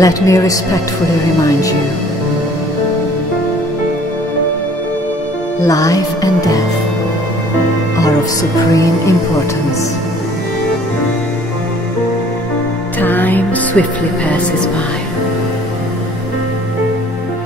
let me respectfully remind you life and death are of supreme importance. Time swiftly passes by,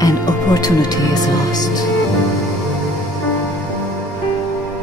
and opportunity is lost.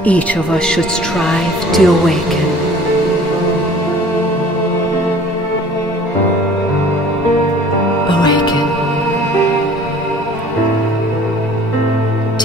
Each of us should strive to awaken.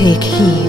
Take heed.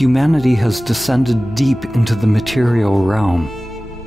Humanity has descended deep into the material realm,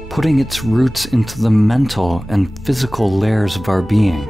putting its roots into the mental and physical layers of our being.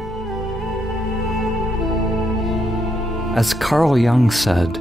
As Carl Jung said,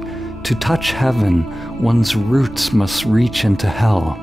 to touch heaven, one's roots must reach into hell.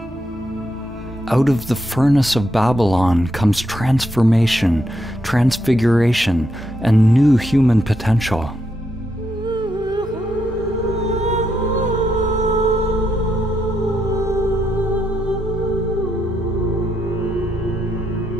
Out of the furnace of Babylon comes transformation, transfiguration, and new human potential.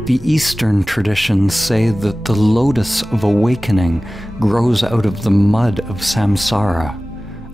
The Eastern traditions say that the lotus of awakening grows out of the mud of samsara,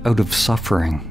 out of suffering.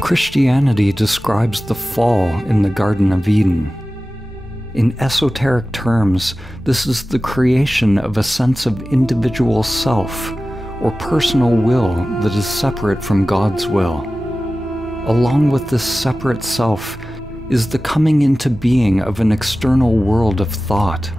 Christianity describes the fall in the Garden of Eden. In esoteric terms, this is the creation of a sense of individual self or personal will that is separate from God's will. Along with this separate self is the coming into being of an external world of thought,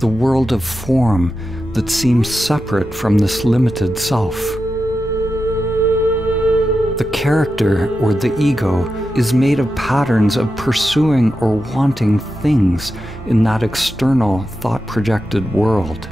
the world of form that seems separate from this limited self. The character or the ego is made of patterns of pursuing or wanting things in that external thought projected world.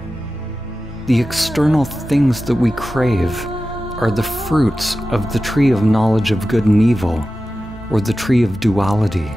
The external things that we crave are the fruits of the tree of knowledge of good and evil, or the tree of duality.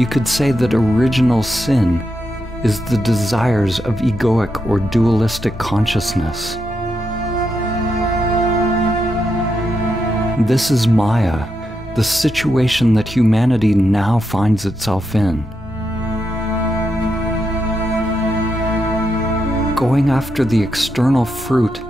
You could say that original sin is the desires of egoic or dualistic consciousness. This is Maya, the situation that humanity now finds itself in. Going after the external fruit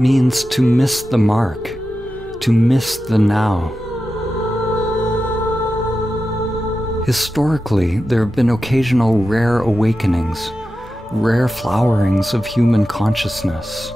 means to miss the mark, to miss the now. Historically, there have been occasional rare awakenings, rare flowerings of human consciousness.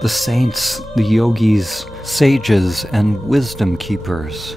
The saints, the yogis, sages, and wisdom keepers.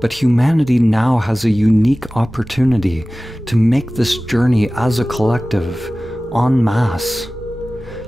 But humanity now has a unique opportunity to make this journey as a collective, en masse,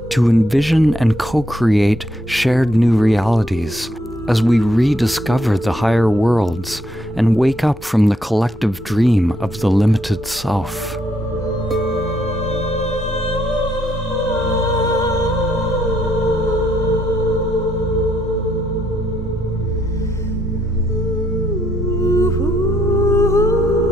to envision and co create shared new realities as we rediscover the higher worlds and wake up from the collective dream of the limited self.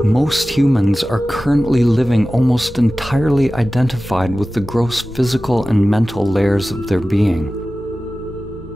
Most humans are currently living almost entirely identified with the gross physical and mental layers of their being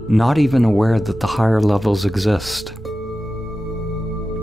not even aware that the higher levels exist.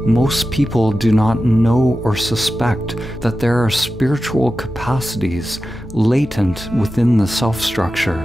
Most people do not know or suspect that there are spiritual capacities latent within the self structure,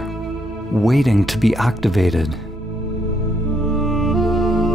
waiting to be activated.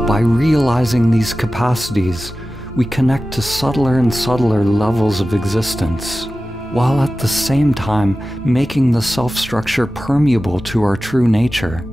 By realizing these capacities, we connect to subtler and subtler levels of existence, while at the same time making the self structure permeable to our true nature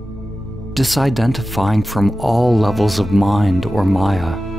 disidentifying from all levels of mind or Maya.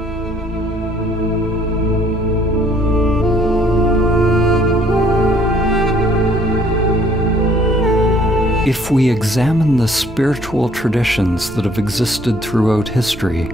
If we examine the spiritual traditions that have existed throughout history,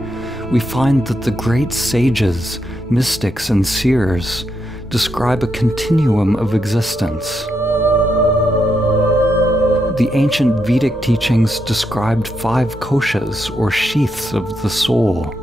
we find that the great sages, mystics, and seers describe a continuum of existence. The ancient Vedic teachings described five koshas, or sheaths of the soul,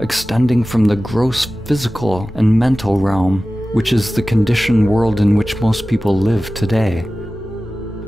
extending from the gross physical and mental realm, which is the conditioned world in which most people live today,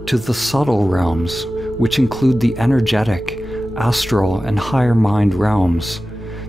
to the subtle realms, which include the energetic, astral, and higher mind realms,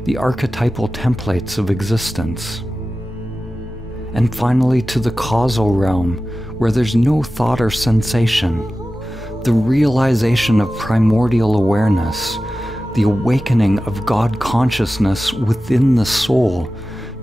the archetypal templates of existence. And finally to the causal realm, where there's no thought or sensation, the realization of primordial awareness, the awakening of God consciousness within the soul,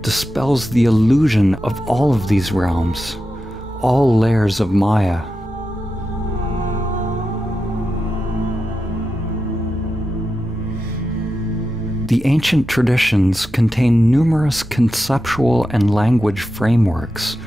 dispels the illusion of all of these realms, all layers of Maya. The ancient traditions contain numerous conceptual and language frameworks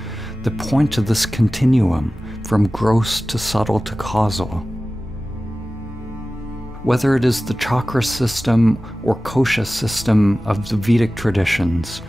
that point to this continuum from gross to subtle to causal. Whether it is the chakra system or kosha system of the Vedic traditions,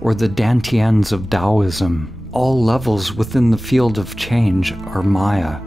or the dantians of Taoism, all levels within the field of change are Maya,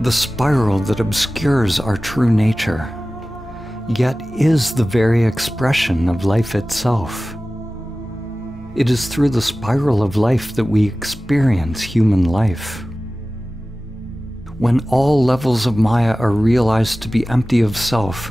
the spiral that obscures our true nature, yet is the very expression of life itself. It is through the spiral of life that we experience human life. When all levels of Maya are realized to be empty of self,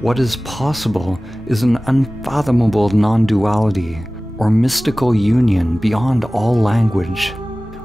what is possible is an unfathomable non duality or mystical union beyond all language,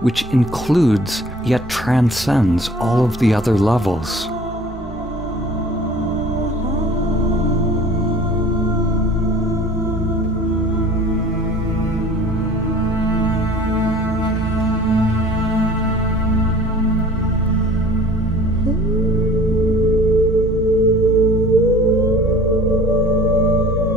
which includes yet transcends all of the other levels.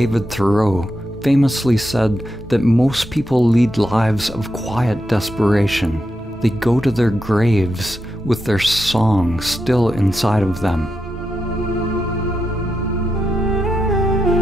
David Thoreau famously said that most people lead lives of quiet desperation. They go to their graves with their song still inside of them.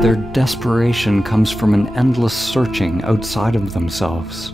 Their desperation comes from an endless searching outside of themselves.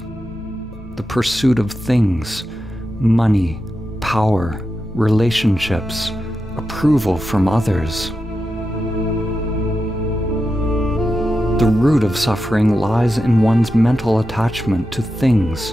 The pursuit of things, money, power, relationships, approval from others. The root of suffering lies in one's mental attachment to things,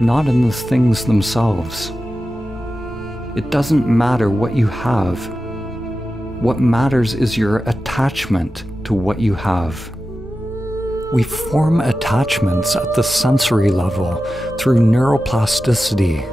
not in the things themselves. It doesn't matter what you have. What matters is your attachment to what you have. We form attachments at the sensory level through neuroplasticity.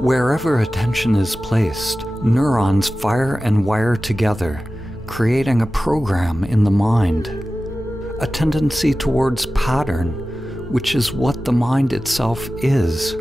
Wherever attention is placed, neurons fire and wire together, creating a program in the mind a tendency towards pattern, which is what the mind itself is.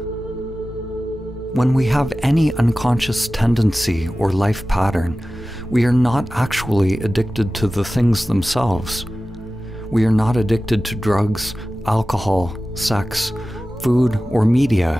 When we have any unconscious tendency or life pattern, we are not actually addicted to the things themselves. We are not addicted to drugs, alcohol, sex, food, or media,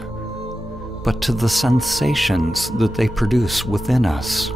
but to the sensations that they produce within us.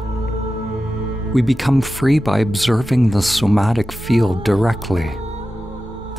We become free by observing the somatic field directly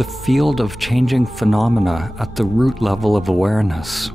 the field of changing phenomena at the root level of awareness.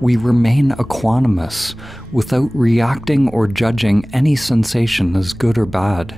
We remain equanimous without reacting or judging any sensation as good or bad.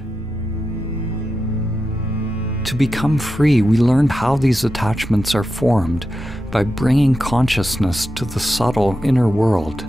To become free, we learn how these attachments are formed by bringing consciousness to the subtle inner world.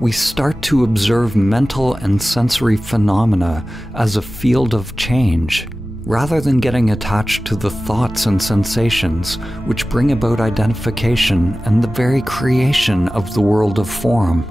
We start to observe mental and sensory phenomena as a field of change rather than getting attached to the thoughts and sensations which bring about identification and the very creation of the world of form.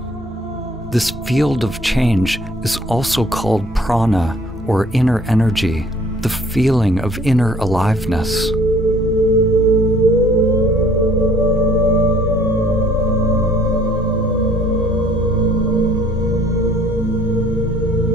This field of change is also called prana, or inner energy, the feeling of inner aliveness.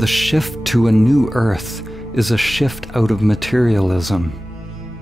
The shift to a new earth is a shift out of materialism.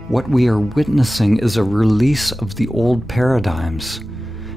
What we are witnessing is a release of the old paradigms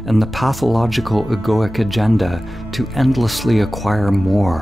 and the pathological egoic agenda to endlessly acquire more.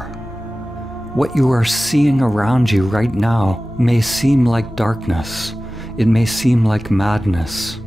What you are seeing around you right now may seem like darkness, it may seem like madness.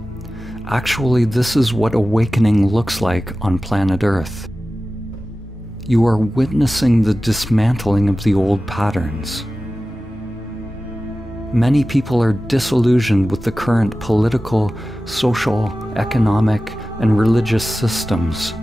Actually, this is what awakening looks like on planet Earth. You are witnessing the dismantling of the old patterns. Many people are disillusioned with the current political, social, economic, and religious systems.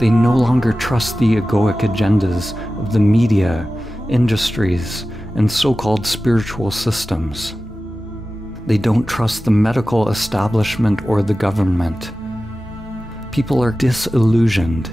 They no longer trust the egoic agendas of the media, industries, and so called spiritual systems. They don't trust the medical establishment or the government. People are disillusioned.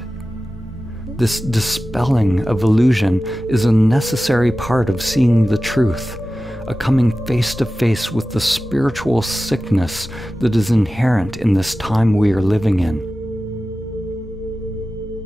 This dispelling of illusion is a necessary part of seeing the truth a coming face to face with the spiritual sickness that is inherent in this time we are living in,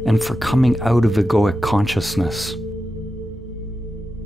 and for coming out of egoic consciousness.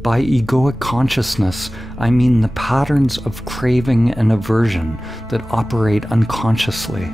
By egoic consciousness, I mean the patterns of craving and aversion that operate unconsciously.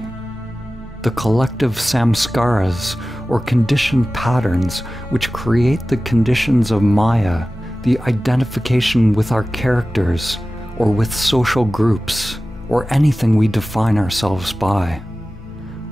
The collective samskaras, or conditioned patterns, which create the conditions of Maya the identification with our characters, or with social groups, or anything we define ourselves by,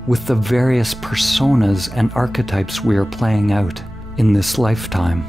with the various personas and archetypes we are playing out in this lifetime.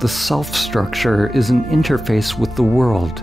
The self structure is an interface with the world.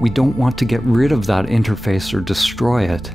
We don't want to get rid of that interface or destroy it.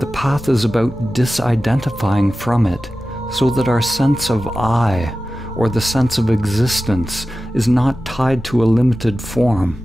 The path is about disidentifying from it so that our sense of I or the sense of existence is not tied to a limited form,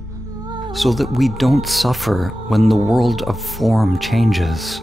so that we don't suffer when the world of form changes.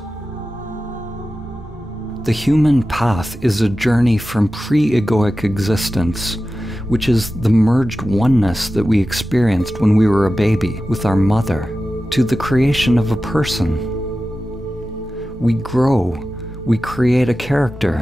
The human path is a journey from pre egoic existence, which is the merged oneness that we experienced when we were a baby with our mother, to the creation of a person. We grow, we create a character,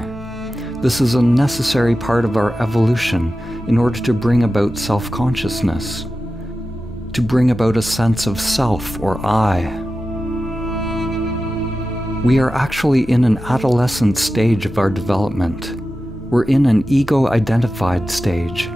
this is a necessary part of our evolution in order to bring about self consciousness, to bring about a sense of self or I. We are actually in an adolescent stage of our development. We're in an ego identified stage.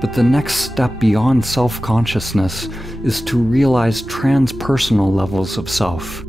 But the next step beyond self consciousness is to realize transpersonal levels of self.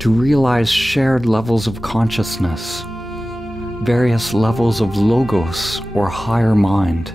to realize shared levels of consciousness, various levels of logos or higher mind.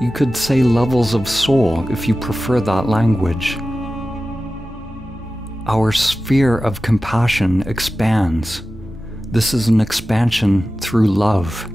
You could say levels of soul if you prefer that language. Our sphere of compassion expands. This is an expansion through love.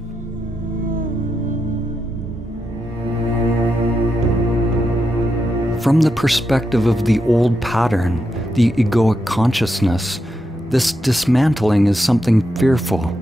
From the perspective of the old pattern, the egoic consciousness, this dismantling is something fearful.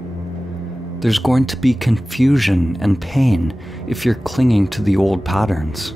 There's going to be confusion and pain if you're clinging to the old patterns.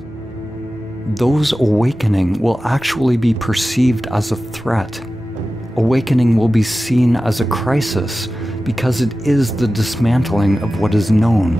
Those awakening will actually be perceived as a threat. Awakening will be seen as a crisis because it is the dismantling of what is known.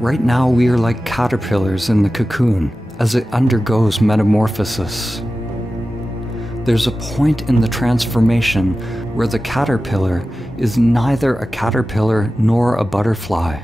Right now, we are like caterpillars in the cocoon as it undergoes metamorphosis. There's a point in the transformation where the caterpillar is neither a caterpillar nor a butterfly.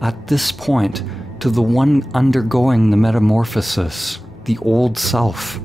At this point, to the one undergoing the metamorphosis, the old self,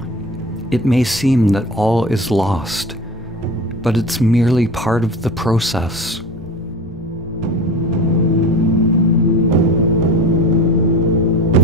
it may seem that all is lost, but it's merely part of the process.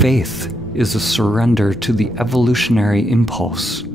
Faith is a surrender to the evolutionary impulse,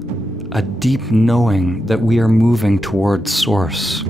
a deep knowing that we are moving towards Source.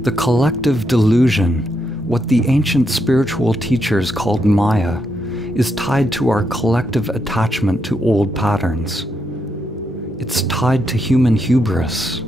The collective delusion, what the ancient spiritual teachers called Maya, is tied to our collective attachment to old patterns. It's tied to human hubris,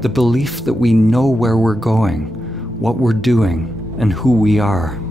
the belief that we know where we're going, what we're doing, and who we are.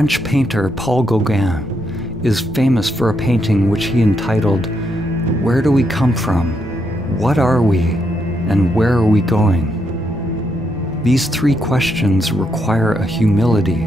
French painter Paul Gauguin is famous for a painting which he entitled, Where Do We Come From? What Are We? And Where Are We Going? These three questions require a humility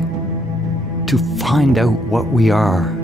to find out what we are,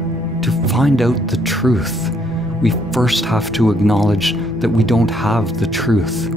to find out the truth. We first have to acknowledge that we don't have the truth.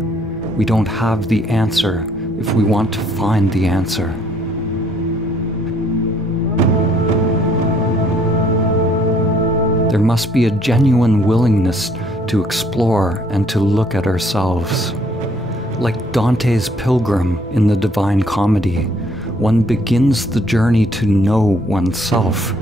We don't have the answer if we want to find the answer. There must be a genuine willingness to explore and to look at ourselves. Like Dante's pilgrim in the Divine Comedy, one begins the journey to know oneself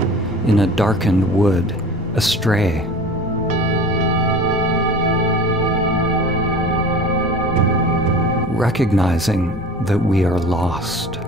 in a darkened wood, astray. Recognizing that we are lost.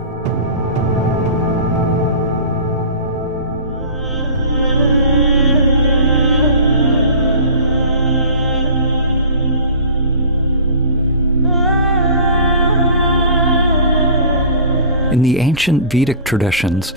In the ancient Vedic traditions,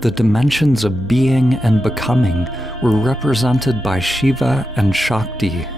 the dimensions of being and becoming were represented by Shiva and Shakti.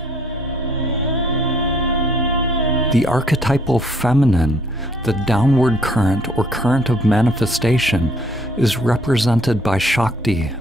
The archetypal feminine, the downward current or current of manifestation, is represented by Shakti,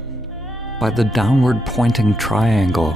by the downward pointing triangle,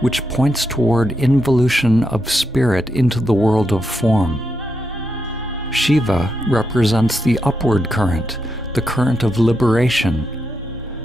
which points toward involution of spirit into the world of form. Shiva represents the upward current, the current of liberation.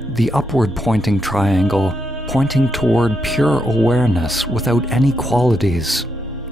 The upward pointing triangle pointing toward pure awareness without any qualities,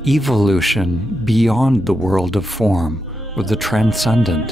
evolution beyond the world of form or the transcendent.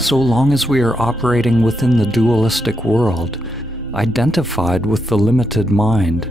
So long as we are operating within the dualistic world, identified with the limited mind,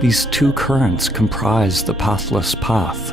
these two currents comprise the pathless path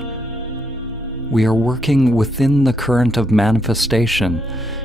we are working within the current of manifestation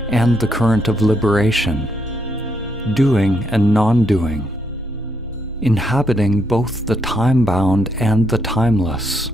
and the current of liberation, doing and non doing, inhabiting both the time bound and the timeless.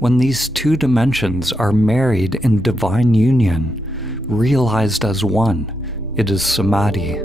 When these two dimensions are married in divine union, realized as one, it is samadhi.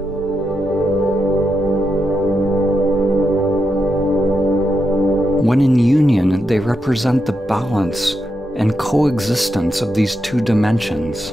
When in union, they represent the balance and coexistence of these two dimensions,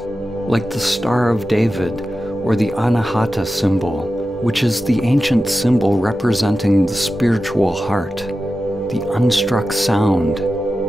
like the Star of David or the Anahata symbol, which is the ancient symbol representing the spiritual heart, the unstruck sound,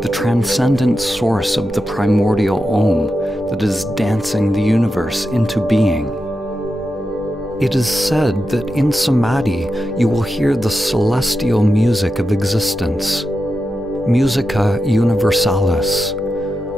the transcendent source of the primordial Om that is dancing the universe into being. It is said that in Samadhi you will hear the celestial music of existence, Musica Universalis,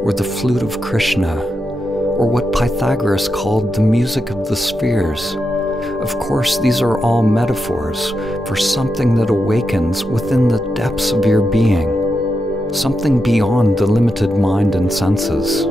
or the flute of Krishna, or what Pythagoras called the music of the spheres. Of course, these are all metaphors for something that awakens within the depths of your being, something beyond the limited mind and senses.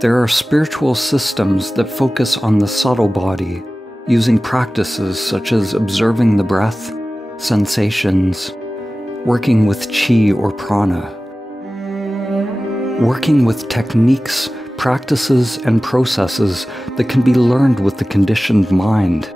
There are spiritual systems that focus on the subtle body, using practices such as observing the breath, sensations, working with chi or prana, working with techniques, practices, and processes that can be learned with the conditioned mind.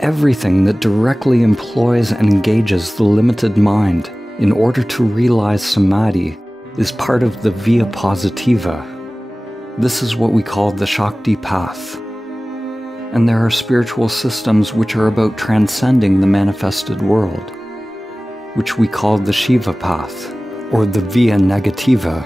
Everything that directly employs and engages the limited mind in order to realize samadhi is part of the via positiva this is what we call the Shakti path. And there are spiritual systems which are about transcending the manifested world, which we call the Shiva path or the Via Negativa.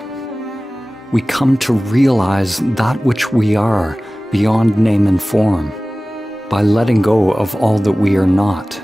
We come to realize that which we are beyond name and form by letting go of all that we are not.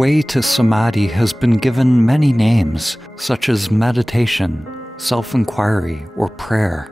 Way to samadhi has been given many names, such as meditation, self inquiry, or prayer.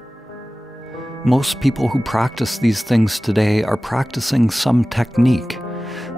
Most people who practice these things today are practicing some technique,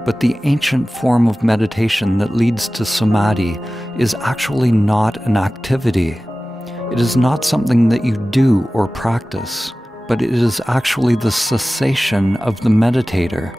but the ancient form of meditation that leads to samadhi is actually not an activity. It is not something that you do or practice, but it is actually the cessation of the meditator,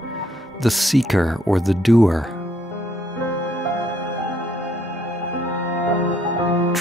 the seeker or the doer.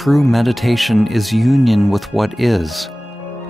True meditation is union with what is,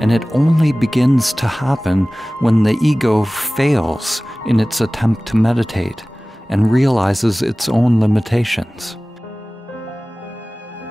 and it only begins to happen when the ego fails in its attempt to meditate and realizes its own limitations.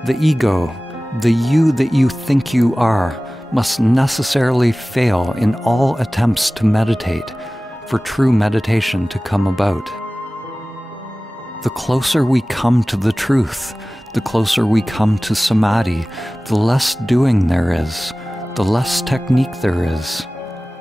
The ego, the you that you think you are, must necessarily fail in all attempts to meditate for true meditation to come about. The closer we come to the truth, the closer we come to samadhi, the less doing there is, the less technique there is.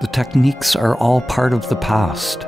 The techniques are all part of the past.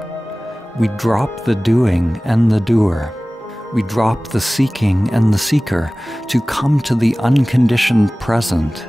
We drop the doing and the doer. We drop the seeking and the seeker to come to the unconditioned present.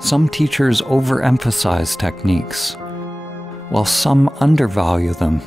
Some teachers overemphasize techniques, while some undervalue them.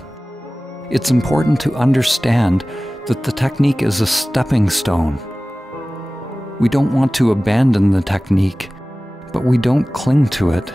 It's important to understand that the technique is a stepping stone we don't want to abandon the technique, but we don't cling to it.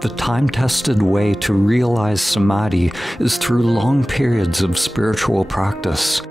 The time tested way to realize samadhi is through long periods of spiritual practice.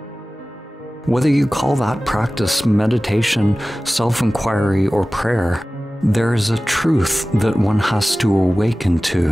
Whether you call that practice meditation, self inquiry, or prayer, there is a truth that one has to awaken to.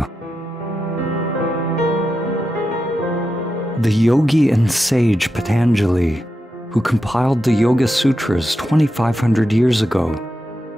The yogi and sage Patanjali, who compiled the Yoga Sutras 2,500 years ago,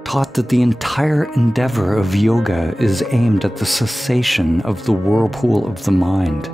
taught that the entire endeavor of yoga is aimed at the cessation of the whirlpool of the mind.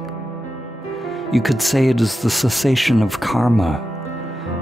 You could say it is the cessation of karma,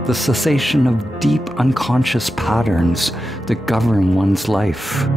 the cessation of deep unconscious patterns that govern one's life.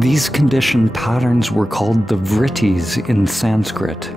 These conditioned patterns were called the vrittis in Sanskrit.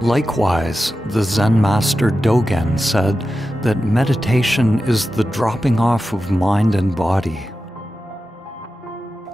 Likewise, the Zen master Dogen said that meditation is the dropping off of mind and body.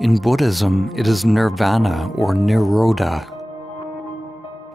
In Buddhism, it is nirvana or nirodha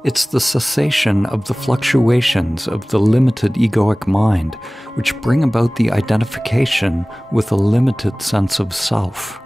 It's the cessation of the fluctuations of the limited egoic mind which bring about the identification with a limited sense of self.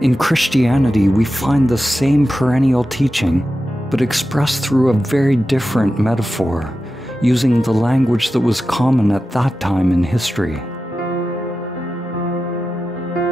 In Christianity, we find the same perennial teaching, but expressed through a very different metaphor, using the language that was common at that time in history.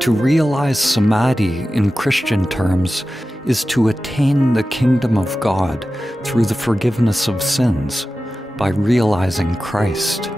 To realize samadhi in Christian terms is to attain the kingdom of God through the forgiveness of sins by realizing Christ.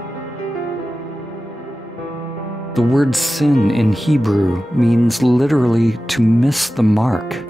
The word sin in Hebrew means literally to miss the mark.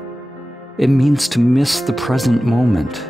It means to miss the present moment,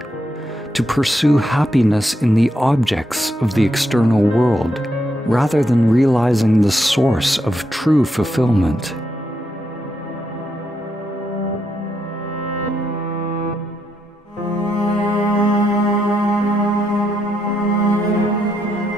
to pursue happiness in the objects of the external world, rather than realizing the source of true fulfillment.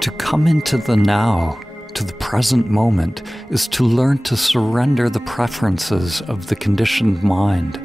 To come into the now to the present moment is to learn to surrender the preferences of the conditioned mind,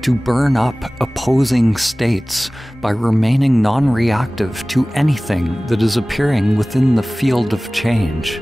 to burn up opposing states by remaining non reactive to anything that is appearing within the field of change.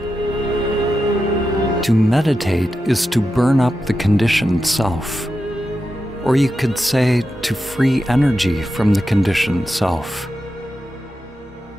To meditate is to burn up the conditioned self. Or you could say to free energy from the conditioned self.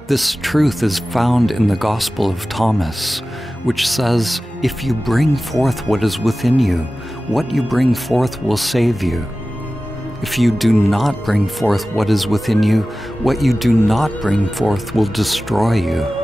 This truth is found in the Gospel of Thomas, which says, If you bring forth what is within you, what you bring forth will save you. If you do not bring forth what is within you, what you do not bring forth will destroy you.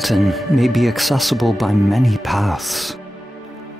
Mountain may be accessible by many paths.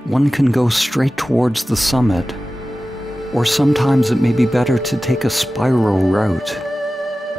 One can go straight towards the summit, or sometimes it may be better to take a spiral route.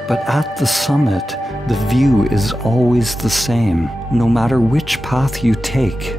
But at the summit, the view is always the same, no matter which path you take.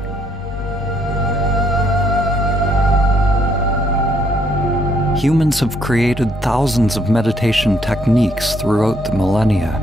Humans have created thousands of meditation techniques throughout the millennia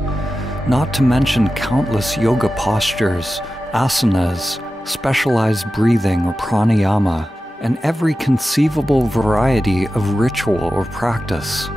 not to mention countless yoga postures, asanas, specialized breathing or pranayama, and every conceivable variety of ritual or practice.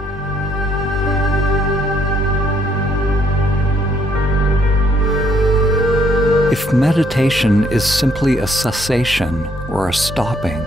If meditation is simply a cessation or a stopping,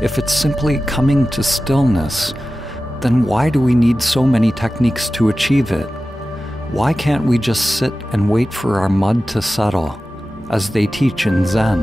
if it's simply coming to stillness, then why do we need so many techniques to achieve it? Why can't we just sit and wait for our mud to settle, as they teach in Zen?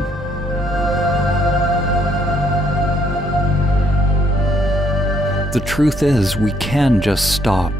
The truth is, we can just stop.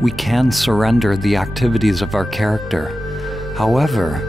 We can surrender the activities of our character. However,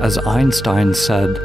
as Einstein said,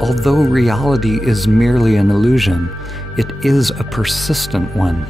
although reality is merely an illusion, it is a persistent one.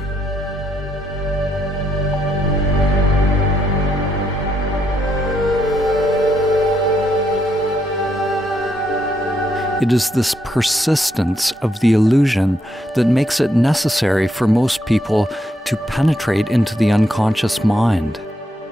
It is this persistence of the illusion that makes it necessary for most people to penetrate into the unconscious mind.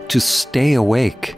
To stay awake,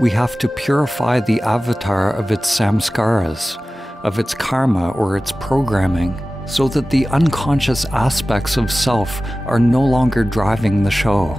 we have to purify the avatar of its samskaras, of its karma or its programming, so that the unconscious aspects of self are no longer driving the show.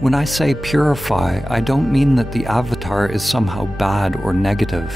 When I say purify, I don't mean that the avatar is somehow bad or negative.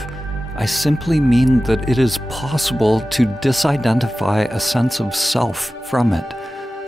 I simply mean that it is possible to disidentify a sense of self from it,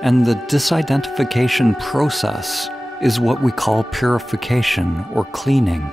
and the disidentification process is what we call purification or cleaning.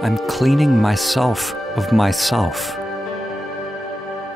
I'm cleaning myself of myself.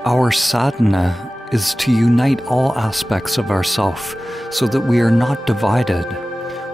Our sadhana is to unite all aspects of ourself so that we are not divided.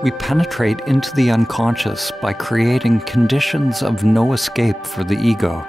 We penetrate into the unconscious by creating conditions of no escape for the ego.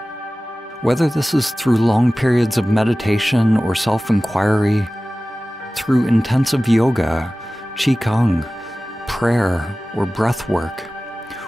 Whether this is through long periods of meditation or self inquiry, through intensive yoga, qigong, prayer, or breath work,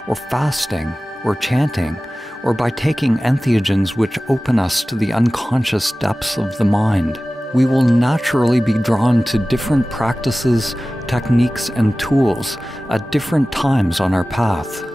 or fasting, or chanting, or by taking entheogens which open us to the unconscious depths of the mind, we will naturally be drawn to different practices, techniques, and tools at different times on our path.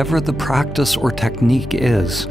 Whatever the practice or technique is,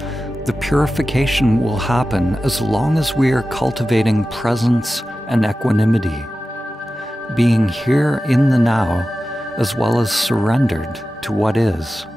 the purification will happen as long as we are cultivating presence and equanimity, being here in the now as well as surrendered to what is.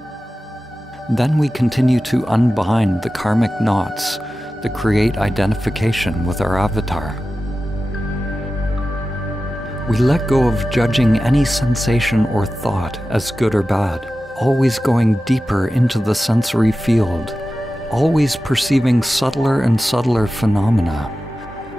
Then we continue to unbind the karmic knots that create identification with our avatar. We let go of judging any sensation or thought as good or bad always going deeper into the sensory field, always perceiving subtler and subtler phenomena,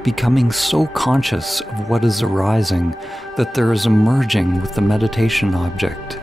becoming so conscious of what is arising that there is a merging with the meditation object.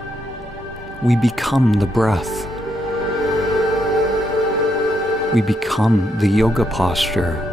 We become the breath. We become the yoga posture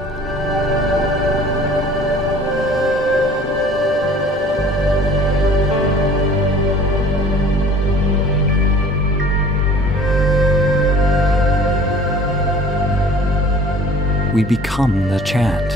we become the chant.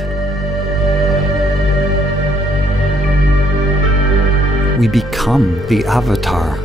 We become the avatar.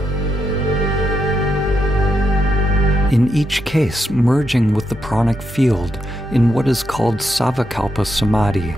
In each case, merging with the pranic field in what is called Savikalpa Samadhi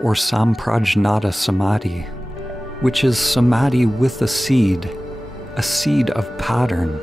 or Samprajnata Samadhi, which is samadhi with a seed, a seed of pattern,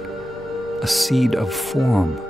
a seed of form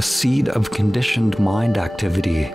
a seed of conditioned mind activity,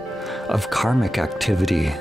of karmic activity.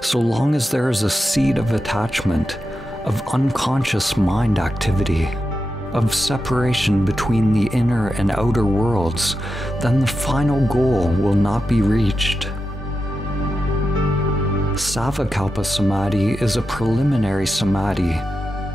So long as there is a seed of attachment, of unconscious mind activity, of separation between the inner and outer worlds, then the final goal will not be reached. Savikalpa Samadhi is a preliminary samadhi,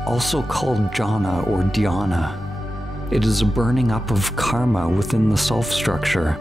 also called jhana or dhyana. It is a burning up of karma within the self structure,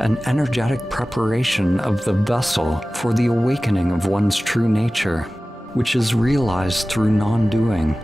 an energetic preparation of the vessel for the awakening of one's true nature, which is realized through non doing,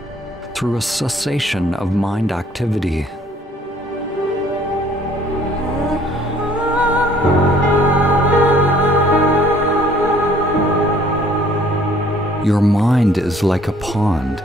through a cessation of mind activity. Your mind is like a pond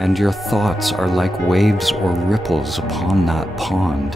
and your thoughts are like waves or ripples upon that pond.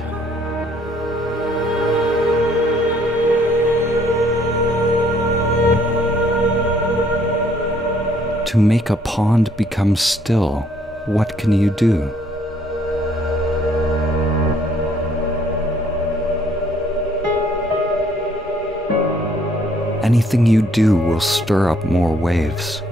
To make a pond become still, what can you do? Anything you do will stir up more waves.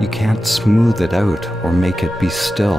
You can't smooth it out or make it be still.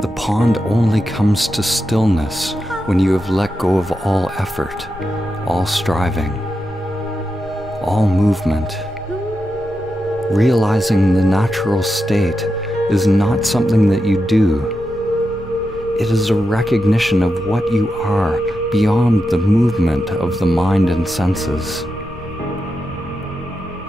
The pond only comes to stillness when you have let go of all effort, all striving, all movement. Realizing the natural state is not something that you do it is a recognition of what you are beyond the movement of the mind and senses.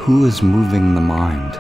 Who is moving the mind?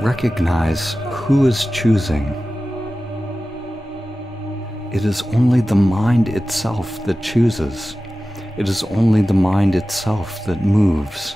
Recognize who is choosing. It is only the mind itself that chooses. It is only the mind itself that moves.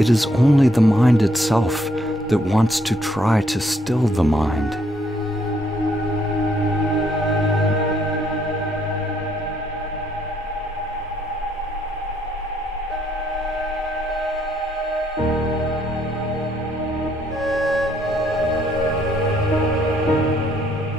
It is only the mind itself that wants to try to still the mind.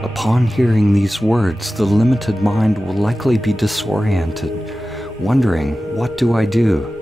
Upon hearing these words, the limited mind will likely be disoriented, wondering, What do I do?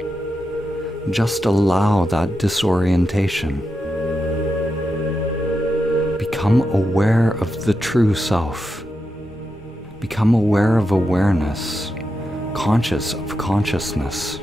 Just allow that disorientation. Become aware of the true self. Become aware of awareness, conscious of consciousness.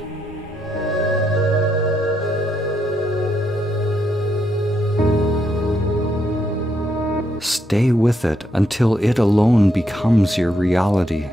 Stay with it until it alone becomes your reality.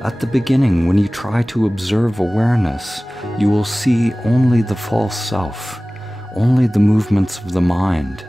At the beginning, when you try to observe awareness, you will see only the false self, only the movements of the mind.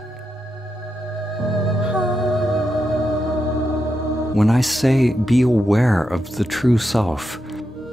When I say be aware of the true self,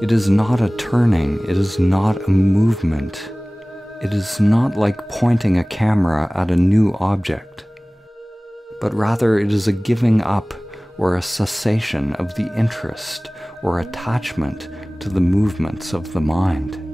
it is not a turning, it is not a movement. It is not like pointing a camera at a new object, but rather it is a giving up or a cessation of the interest or attachment to the movements of the mind.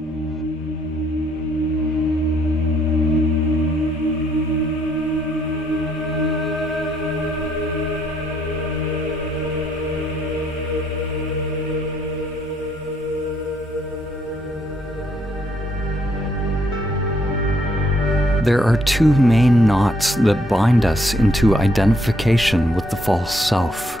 Two main knots that bind us into identification with the false self.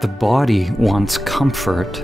The body wants comfort,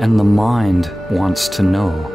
and the mind wants to know.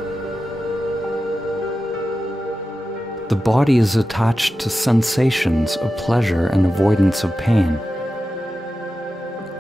The body is attached to sensations of pleasure and avoidance of pain.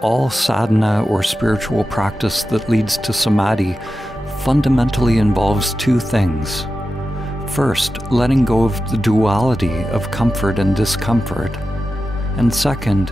All sadhana or spiritual practice that leads to samadhi fundamentally involves two things. First, letting go of the duality of comfort and discomfort. And second,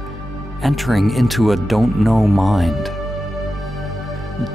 entering into a don't know mind.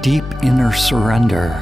Deep inner surrender,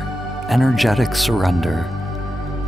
energetic surrender,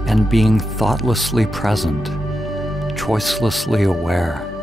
and being thoughtlessly present, choicelessly aware.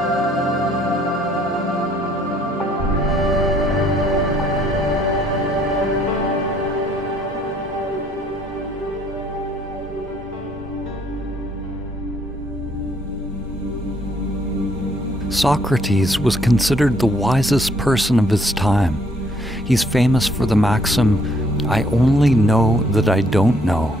Socrates was considered the wisest person of his time. He's famous for the maxim, I only know that I don't know.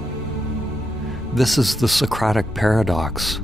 This is the Socratic paradox.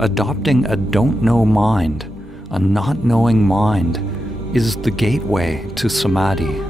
Adopting a don't know mind, a not knowing mind, is the gateway to samadhi.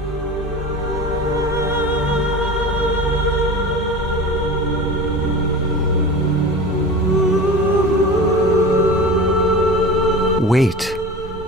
Wait,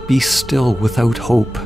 be still without hope,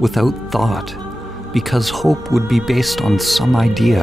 without thought, because hope would be based on some idea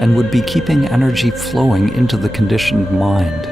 and would be keeping energy flowing into the conditioned mind.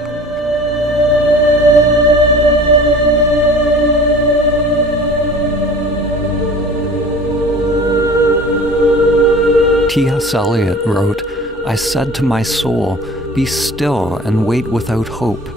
T.S. Eliot wrote, I said to my soul, Be still and wait without hope,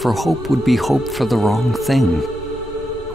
for hope would be hope for the wrong thing.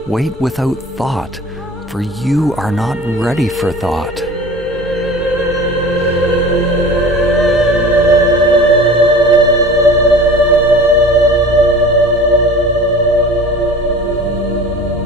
Wait without thought, for you are not ready for thought.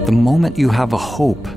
The moment you have a hope,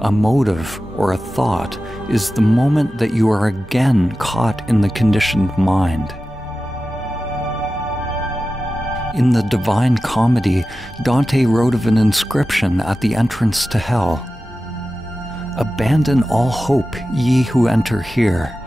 a motive, or a thought is the moment that you are again caught in the conditioned mind. In the Divine Comedy, Dante wrote of an inscription at the entrance to hell Abandon all hope, ye who enter here.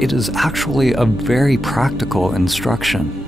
It is actually a very practical instruction.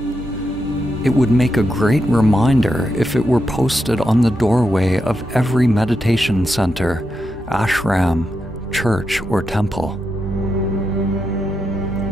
It would make a great reminder if it were posted on the doorway of every meditation center, ashram, church, or temple.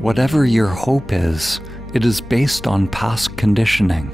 Whatever your hope is, it is based on past conditioning.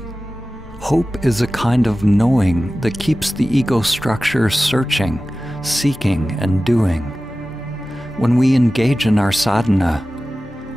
Hope is a kind of knowing that keeps the ego structure searching, seeking, and doing. When we engage in our sadhana,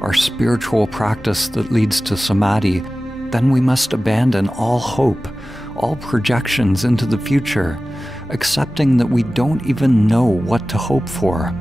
our spiritual practice that leads to samadhi, then we must abandon all hope, all projections into the future, accepting that we don't even know what to hope for.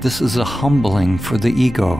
This is a humbling for the ego.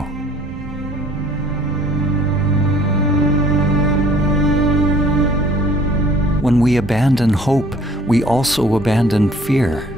When we abandon hope, we also abandon fear.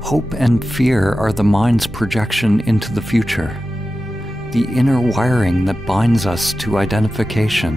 Hope and fear are the mind's projection into the future, the inner wiring that binds us to identification.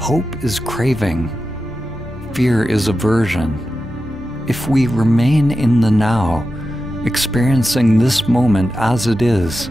Hope is craving, fear is aversion. If we remain in the now, experiencing this moment as it is,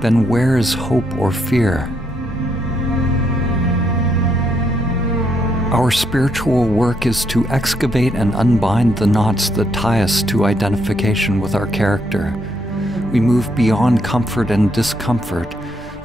then where is hope or fear? Our spiritual work is to excavate and unbind the knots that tie us to identification with our character. We move beyond comfort and discomfort,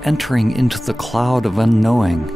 entering into the cloud of unknowing.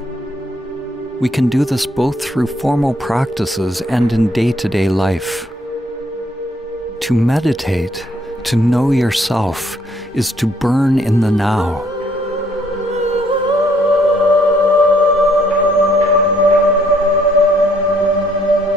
We can do this both through formal practices and in day to day life. To meditate, to know yourself, is to burn in the now.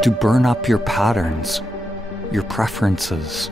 to burn up your patterns, your preferences.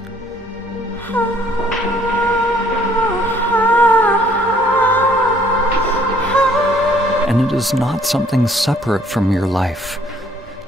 And it is not something separate from your life.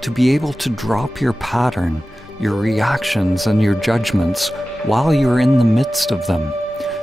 To be able to drop your pattern, your reactions, and your judgments while you're in the midst of them.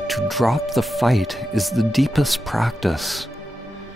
To drop the fight is the deepest practice.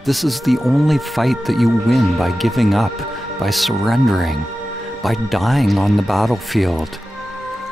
This is the only fight that you win by giving up, by surrendering, by dying on the battlefield,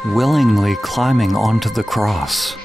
willingly climbing onto the cross.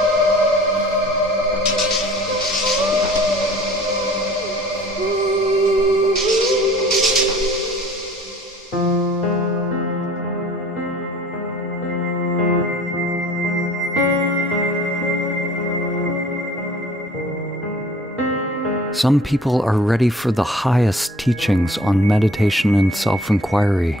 Some people are ready for the highest teachings on meditation and self inquiry,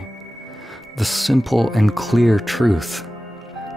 the simple and clear truth.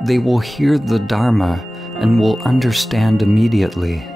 They will hear the Dharma and will understand immediately.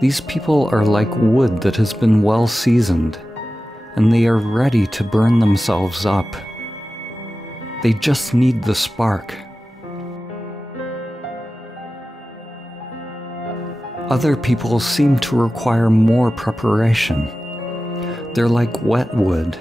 These people are like wood that has been well seasoned, and they are ready to burn themselves up. They just need the spark. Other people seem to require more preparation. They're like wet wood,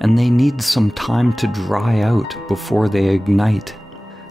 and they need some time to dry out before they ignite.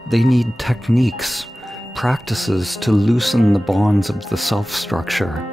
They need techniques, practices to loosen the bonds of the self structure,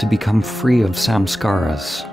to become free of samskaras.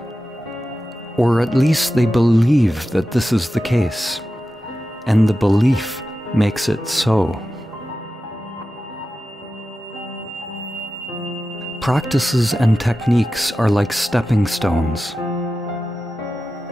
Or at least they believe that this is the case, and the belief makes it so. Practices and techniques are like stepping stones,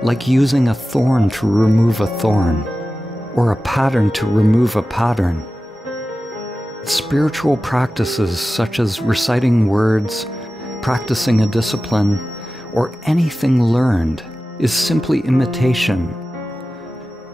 like using a thorn to remove a thorn, or a pattern to remove a pattern. Spiritual practices such as reciting words, practicing a discipline, or anything learned is simply imitation.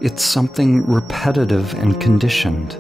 It's something repetitive and conditioned.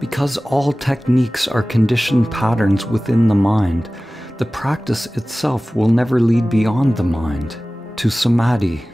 Because all techniques are conditioned patterns within the mind, the practice itself will never lead beyond the mind to samadhi.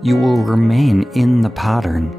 You will remain in the pattern,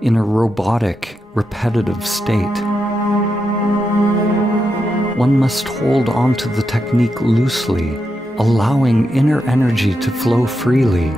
in a robotic, repetitive state. One must hold on to the technique loosely, allowing inner energy to flow freely.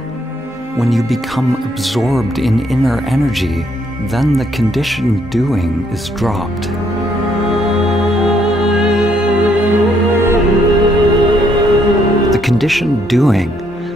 When you become absorbed in inner energy, then the conditioned doing is dropped. The conditioned doing,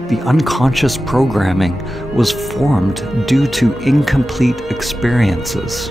the unconscious programming, was formed due to incomplete experiences.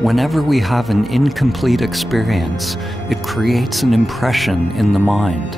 Whenever we have an incomplete experience, it creates an impression in the mind.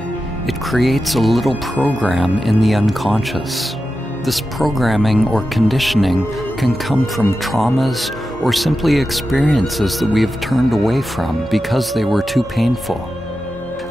It creates a little program in the unconscious. This programming or conditioning can come from traumas or simply experiences that we have turned away from because they were too painful.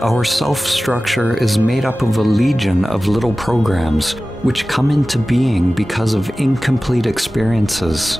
Our self structure is made up of a legion of little programs which come into being because of incomplete experiences.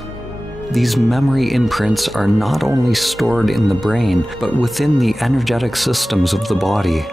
These memory imprints are not only stored in the brain, but within the energetic systems of the body.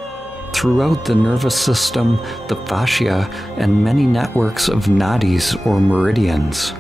Throughout the nervous system, the fascia, and many networks of nadis or meridians.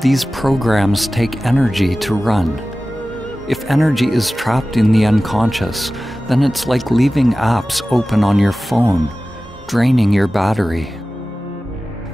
These programs take energy to run. If energy is trapped in the unconscious, then it's like leaving apps open on your phone, draining your battery.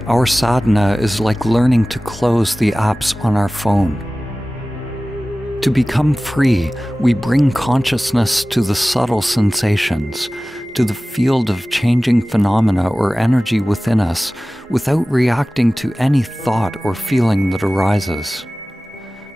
Our sadhana is like learning to close the apps on our phone. To become free, we bring consciousness to the subtle sensations, to the field of changing phenomena or energy within us, without reacting to any thought or feeling that arises.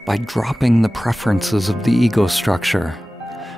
By dropping the preferences of the ego structure,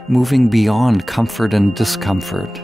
moving beyond comfort and discomfort.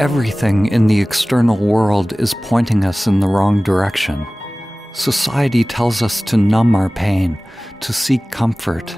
Everything in the external world is pointing us in the wrong direction. Society tells us to numb our pain, to seek comfort.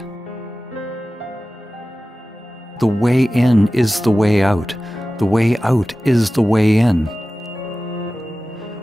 The way in is the way out. The way out is the way in.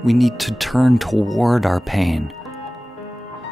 We need to turn toward our pain.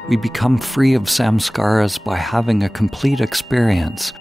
We become free of samskaras by having a complete experience,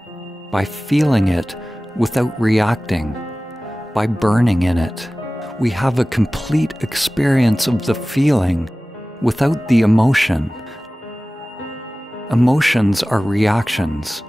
by feeling it without reacting, by burning in it. We have a complete experience of the feeling without the emotion. Emotions are reactions.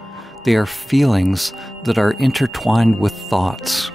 They are feelings that are intertwined with thoughts.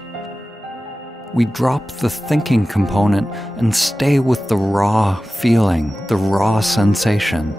We drop the thinking component and stay with the raw feeling, the raw sensation.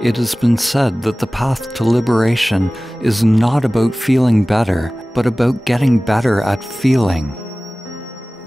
It has been said that the path to liberation is not about feeling better, but about getting better at feeling.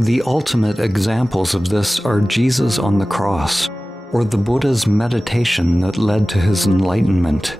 The ultimate examples of this are Jesus on the cross, or the Buddha's meditation that led to his enlightenment.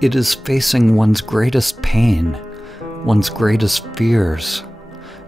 It is facing one's greatest pain, one's greatest fears,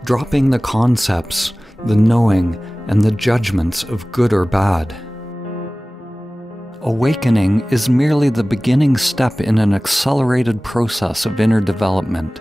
dropping the concepts, the knowing, and the judgments of good or bad. Awakening is merely the beginning step in an accelerated process of inner development,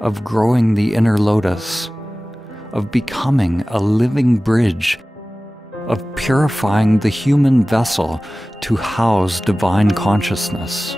of growing the inner lotus, of becoming a living bridge, of purifying the human vessel to house divine consciousness.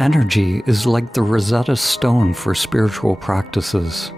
Energy is like the Rosetta Stone for spiritual practices.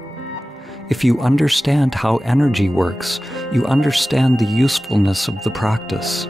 If you understand how energy works, you understand the usefulness of the practice.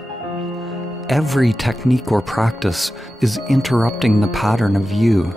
Every technique or practice is interrupting the pattern of you.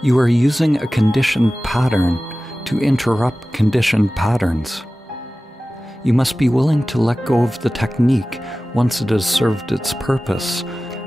You are using a conditioned pattern to interrupt conditioned patterns. You must be willing to let go of the technique once it has served its purpose.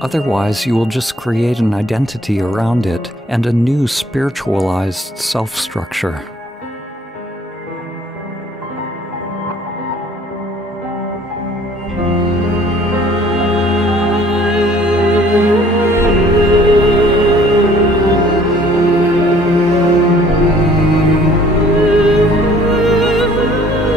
Otherwise, you will just create an identity around it and a new spiritualized self structure.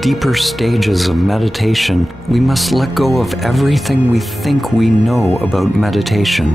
Deeper stages of meditation, we must let go of everything we think we know about meditation.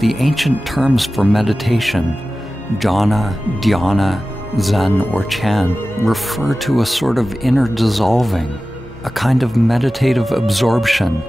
The ancient terms for meditation, jhana, dhyana, zen, or chan, refer to a sort of inner dissolving, a kind of meditative absorption,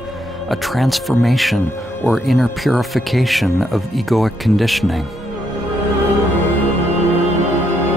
a transformation or inner purification of egoic conditioning.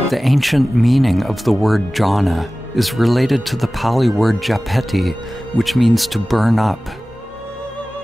The ancient meaning of the word jhana is related to the Pali word japeti, which means to burn up.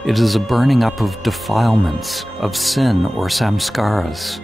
It is a burning up of defilements, of sin or samskaras.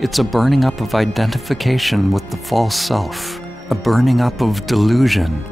It's a burning up of identification with the false self, a burning up of delusion,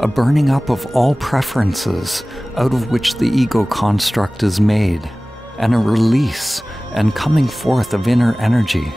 a burning up of all preferences out of which the ego construct is made, and a release and coming forth of inner energy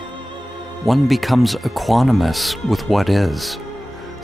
one becomes equanimous with what is,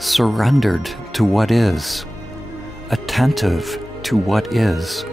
surrendered to what is, attentive to what is.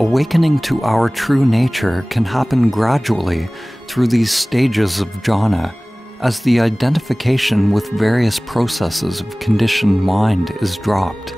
Awakening to our true nature can happen gradually through these stages of jhana as the identification with various processes of conditioned mind is dropped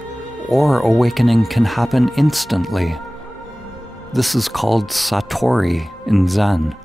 or awakening can happen instantly. This is called Satori in Zen.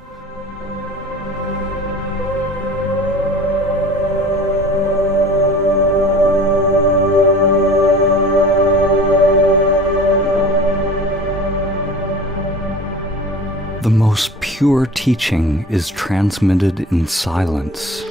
The most pure teaching is transmitted in silence.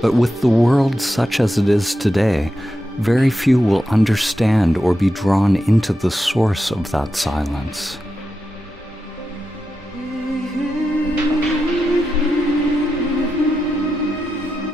But with the world such as it is today, very few will understand or be drawn into the source of that silence.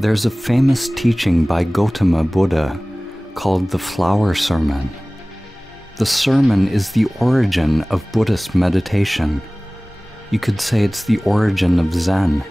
There's a famous teaching by Gautama Buddha called the Flower Sermon. The sermon is the origin of Buddhist meditation. You could say it's the origin of Zen.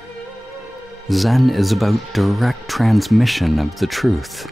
Zen is about direct transmission of the truth.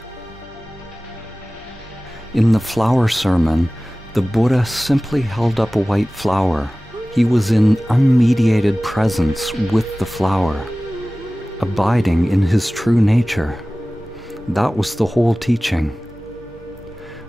In the flower sermon, the Buddha simply held up a white flower. He was in unmediated presence with the flower abiding in his true nature. That was the whole teaching.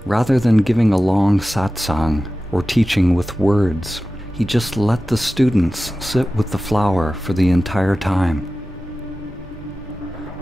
Rather than giving a long satsang or teaching with words, he just let the students sit with the flower for the entire time.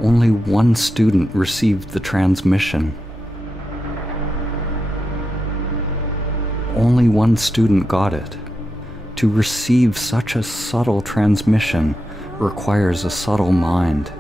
Only one student received the transmission. Only one student got it. To receive such a subtle transmission requires a subtle mind.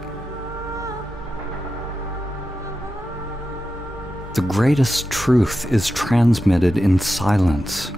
The greatest truth is transmitted in silence.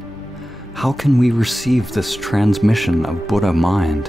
How can we receive this transmission of Buddha mind?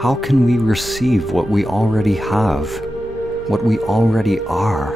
How can we receive what we already have, what we already are?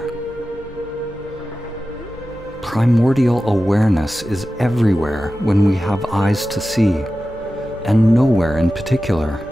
Primordial awareness is everywhere when we have eyes to see, and nowhere in particular.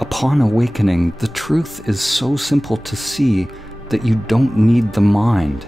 Upon awakening, the truth is so simple to see that you don't need the mind.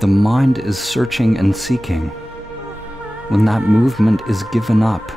The mind is searching and seeking. When that movement is given up,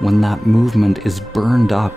when that movement is burned up,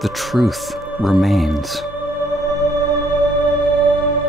the truth remains.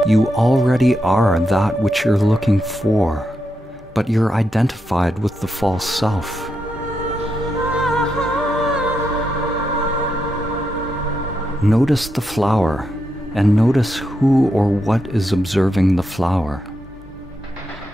You already are that which you're looking for, but you're identified with the false self. Notice the flower and notice who or what is observing the flower.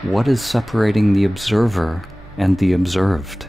What is separating the observer and the observed?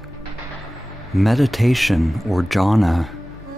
Meditation or jhana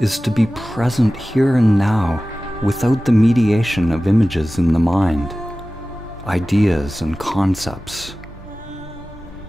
is to be present here and now without the mediation of images in the mind, ideas and concepts.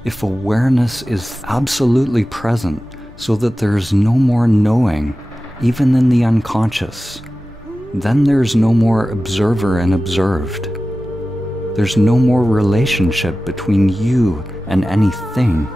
If awareness is absolutely present so that there is no more knowing even in the unconscious, then there's no more observer and observed. There's no more relationship between you and anything.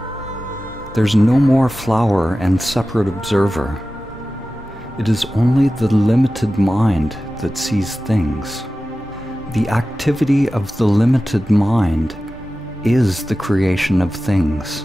There's no more flower and separate observer. It is only the limited mind that sees things. The activity of the limited mind is the creation of things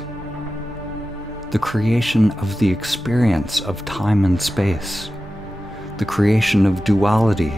the creation of the experience of time and space, the creation of duality,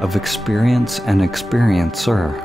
of experience and experiencer.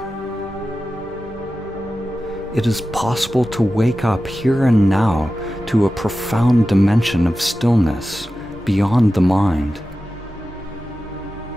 It is possible to wake up here and now to a profound dimension of stillness beyond the mind.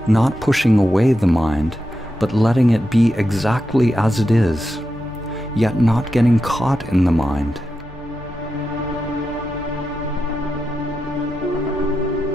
Not pushing away the mind, but letting it be exactly as it is, yet not getting caught in the mind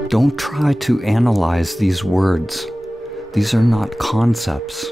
Don't try to analyze these words. These are not concepts.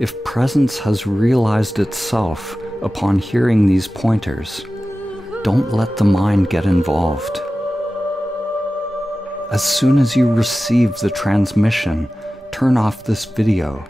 If presence has realized itself upon hearing these pointers, don't let the mind get involved. As soon as you receive the transmission, turn off this video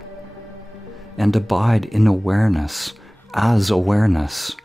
and abide in awareness as awareness.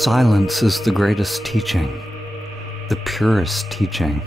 Silence is the greatest teaching, the purest teaching.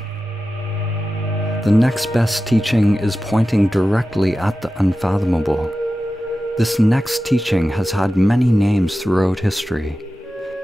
The next best teaching is pointing directly at the unfathomable. This next teaching has had many names throughout history.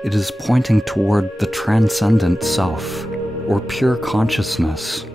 It is pointing toward the transcendent self, or pure consciousness.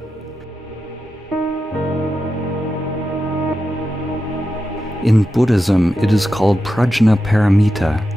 In Buddhism, it is called Prajna Paramita,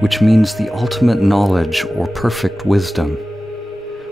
which means the ultimate knowledge or perfect wisdom.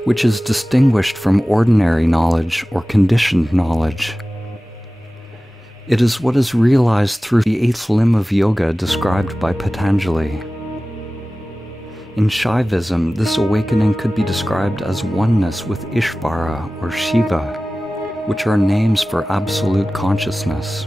which is distinguished from ordinary knowledge or conditioned knowledge. It is what is realized through the eighth limb of yoga described by Patanjali. In Shaivism, this awakening could be described as oneness with Ishvara or Shiva, which are names for absolute consciousness.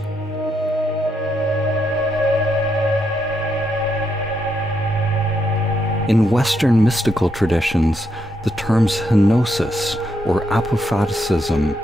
In Western mystical traditions, the terms henosis or apophaticism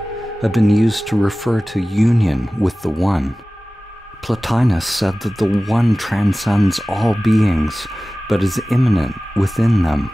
have been used to refer to union with the One. Plotinus said that the One transcends all beings, but is immanent within them.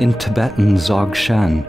In Tibetan Dzogchen,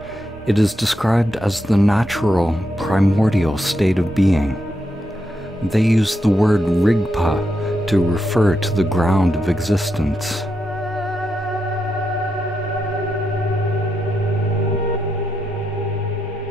it is described as the natural, primordial state of being. They use the word Rigpa to refer to the ground of existence.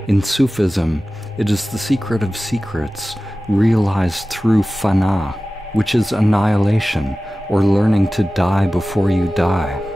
In Sufism, it is the secret of secrets realized through fana, which is annihilation or learning to die before you die.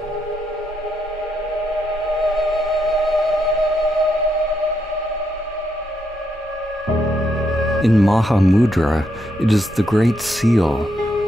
In Mahamudra, it is the great seal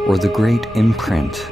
or the great imprint,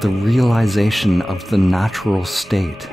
the realization of the natural state,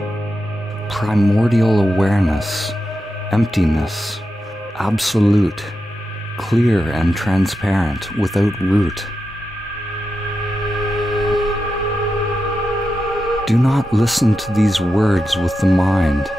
primordial awareness, emptiness, absolute, clear and transparent without root. Do not listen to these words with the mind,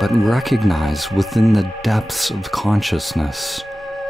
but recognize within the depths of consciousness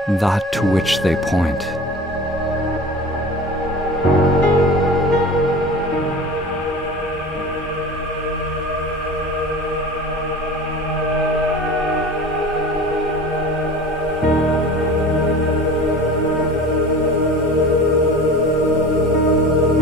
that to which they point.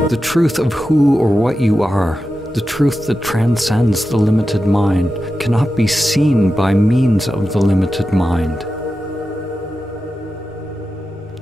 The truth of who or what you are, the truth that transcends the limited mind, cannot be seen by means of the limited mind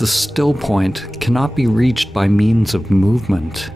the still point cannot be reached by means of movement.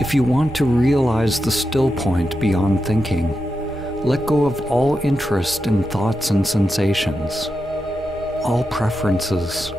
If you want to realize the still point beyond thinking, let go of all interest in thoughts and sensations, all preferences,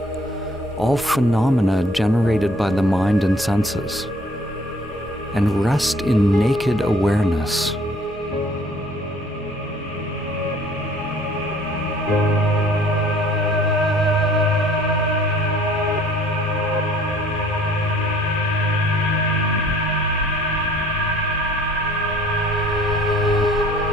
all phenomena generated by the mind and senses, and rest in naked awareness.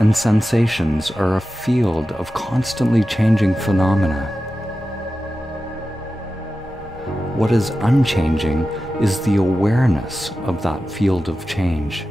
And sensations are a field of constantly changing phenomena. What is unchanging is the awareness of that field of change.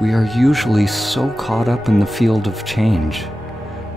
We are usually so caught up in the field of change,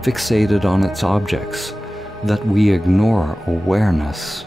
fixated on its objects, that we ignore awareness.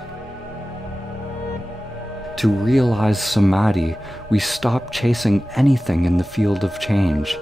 To realize samadhi, we stop chasing anything in the field of change,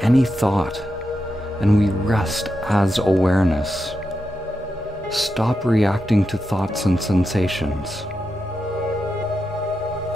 any thought, and we rest as awareness. Stop reacting to thoughts and sensations.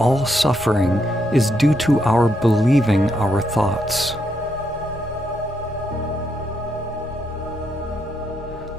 All suffering is due to our believing our thoughts.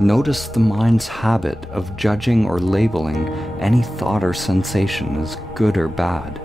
Notice the mind's habit of judging or labeling any thought or sensation as good or bad.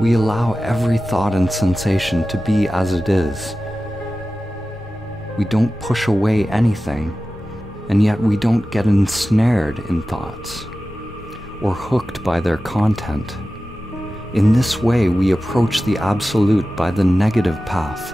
We allow every thought and sensation to be as it is. We don't push away anything, and yet we don't get ensnared in thoughts or hooked by their content. In this way, we approach the Absolute by the negative path,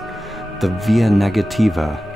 the via negativa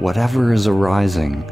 whatever is arising,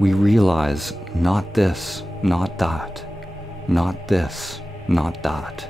we realize not this, not that, not this, not that.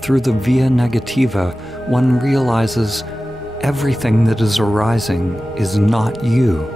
Through the via negativa, one realizes everything that is arising is not you.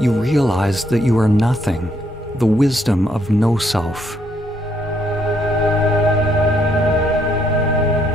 You realize that you are nothing, the wisdom of no self.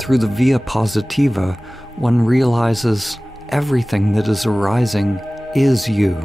Through the via positiva, one realizes everything that is arising is you.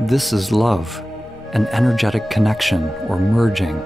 This is love, an energetic connection or merging.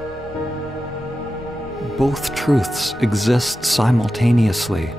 Both truths exist simultaneously.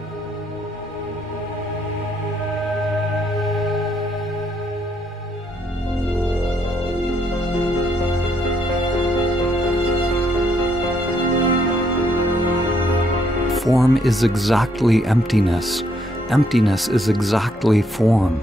Form is exactly emptiness. Emptiness is exactly form.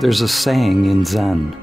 There's a saying in Zen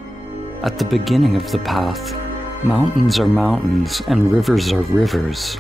At the beginning of the path, mountains are mountains and rivers are rivers.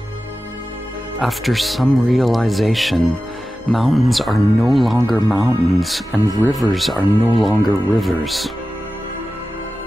After some realization, mountains are no longer mountains and rivers are no longer rivers.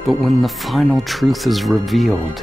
But when the final truth is revealed,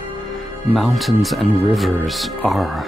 mountains and rivers are.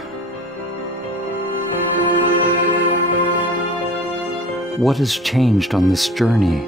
What has changed on this journey?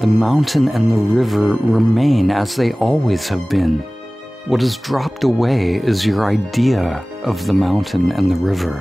The mountain and the river remain as they always have been. What has dropped away is your idea of the mountain and the river.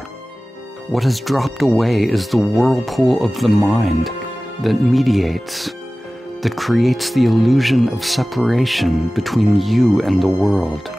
What has dropped away is the whirlpool of the mind that mediates, that creates the illusion of separation between you and the world.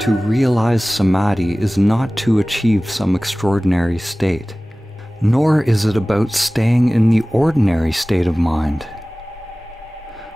To realize samadhi is not to achieve some extraordinary state, nor is it about staying in the ordinary state of mind.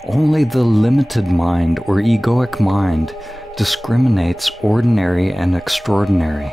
Only the limited mind or egoic mind discriminates ordinary and extraordinary.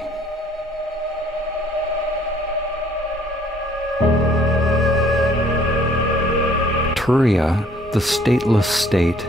Turiya, the stateless state,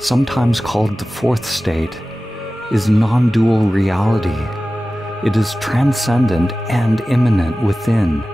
sometimes called the fourth state, is non dual reality. It is transcendent and immanent within.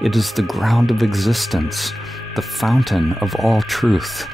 It is the ground of existence, the fountain of all truth.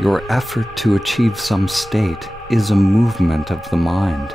Your effort to achieve some state is a movement of the mind.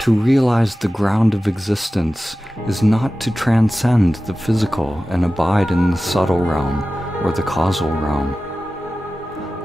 To realize the ground of existence is not to transcend the physical and abide in the subtle realm or the causal realm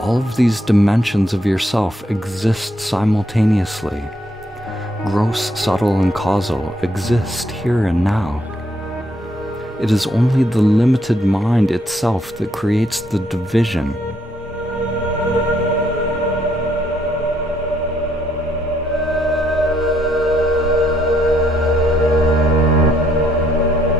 all of these dimensions of yourself exist simultaneously. Gross, subtle, and causal exist here and now. It is only the limited mind itself that creates the division.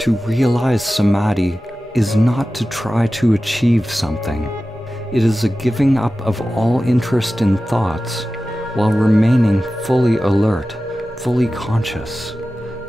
To realize samadhi is not to try to achieve something. It is a giving up of all interest in thoughts while remaining fully alert, fully conscious,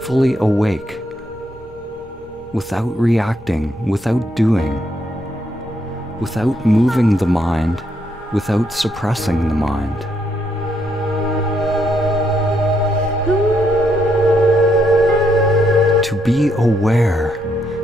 fully awake, without reacting, without doing, without moving the mind, without suppressing the mind. To be aware,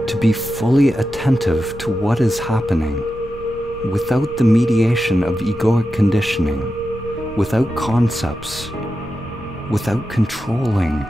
to be fully attentive to what is happening without the mediation of egoic conditioning, without concepts, without controlling,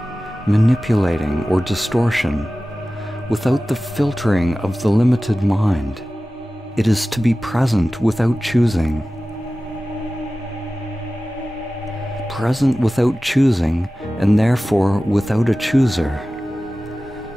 manipulating, or distortion, without the filtering of the limited mind. It is to be present without choosing. Present without choosing, and therefore without a chooser.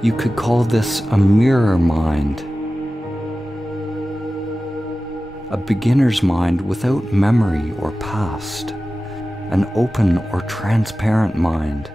You could call this a mirror mind a beginner's mind without memory or past, an open or transparent mind.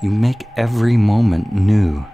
You make every moment new.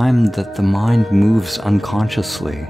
Time that the mind moves unconsciously,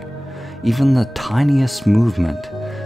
even the tiniest movement,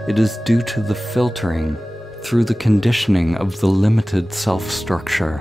it is due to the filtering, through the conditioning of the limited self structure.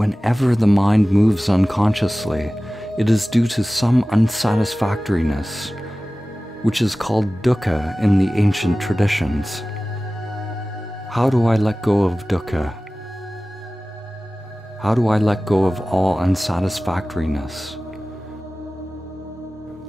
Whenever the mind moves unconsciously, it is due to some unsatisfactoriness, which is called dukkha in the ancient traditions. How do I let go of dukkha? How do I let go of all unsatisfactoriness?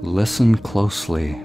Listen closely.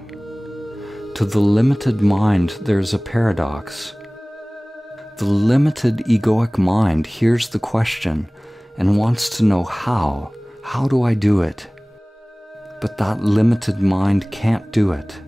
To the limited mind, there's a paradox. The limited egoic mind hears the question and wants to know how. How do I do it? But that limited mind can't do it.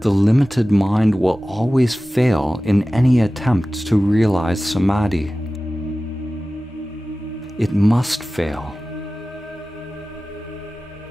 The limited mind will always fail in any attempt to realize samadhi. It must fail.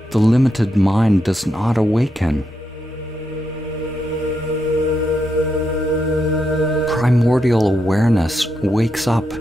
The limited mind does not awaken. Primordial awareness wakes up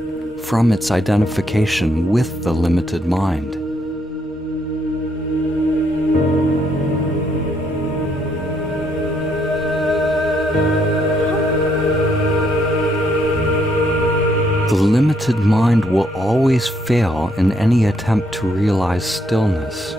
from its identification with the limited mind. Mind will always fail in any attempt to realize stillness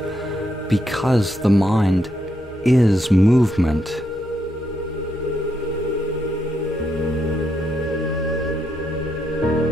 because the mind is movement.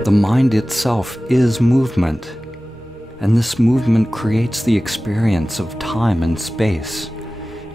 The mind itself is movement, and this movement creates the experience of time and space,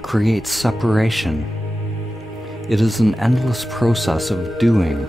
creates separation. It is an endless process of doing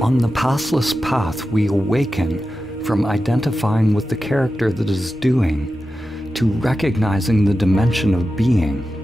On the pathless path, we awaken from identifying with the character that is doing to recognizing the dimension of being.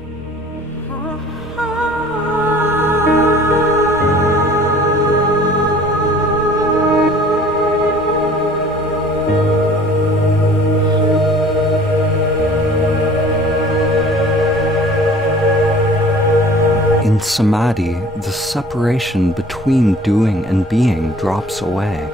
Samadhi, the separation between doing and being drops away.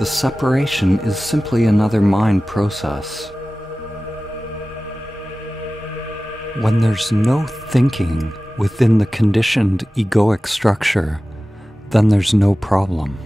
The separation is simply another mind process. When there's no thinking within the conditioned egoic structure, then there's no problem.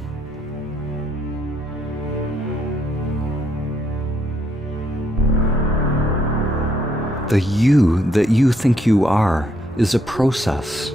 The you that you think you are is a process,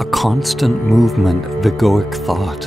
a constant movement of egoic thought,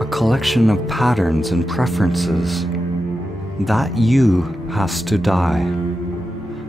a collection of patterns and preferences. That you has to die.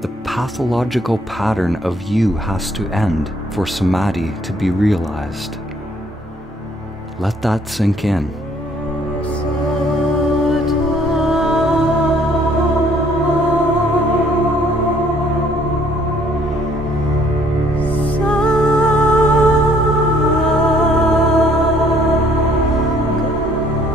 The pathological pattern of you has to end for samadhi to be realized. Let that sink in.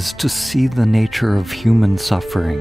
Is to see the nature of human suffering,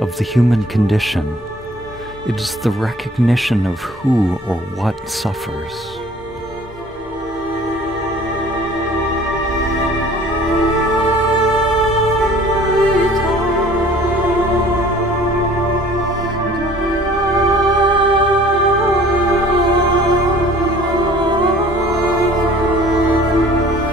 of the human condition. It is the recognition of who or what suffers.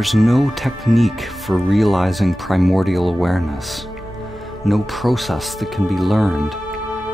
There's no technique for realizing primordial awareness, no process that can be learned,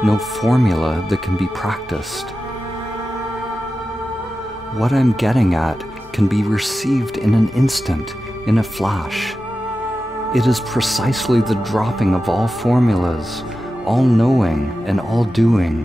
no formula that can be practiced. What I'm getting at can be received in an instant, in a flash. It is precisely the dropping of all formulas, all knowing and all doing,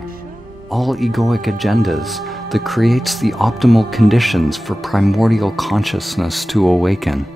all egoic agendas that creates the optimal conditions for primordial consciousness to awaken.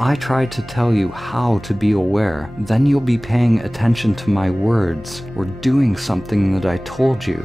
I try to tell you how to be aware, then you'll be paying attention to my words or doing something that I told you,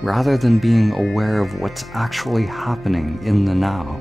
rather than being aware of what's actually happening in the now.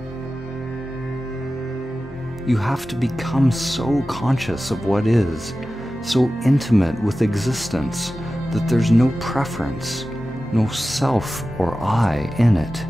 You have to become so conscious of what is, so intimate with existence, that there's no preference, no self or I in it.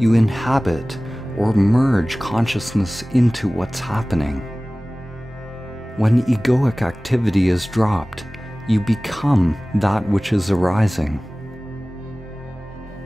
You inhabit or merge consciousness into what's happening. When egoic activity is dropped, you become that which is arising.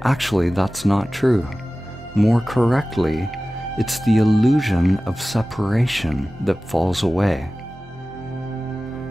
Actually, that's not true. More correctly, it's the illusion of separation that falls away.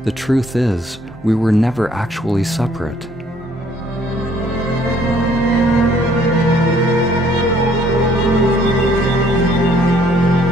The truth is, we were never actually separate.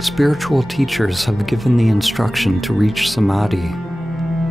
Spiritual teachers have given the instruction to reach samadhi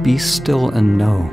be still and know.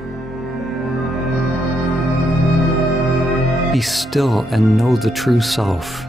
Be still and know the true self,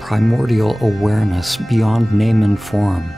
primordial awareness beyond name and form.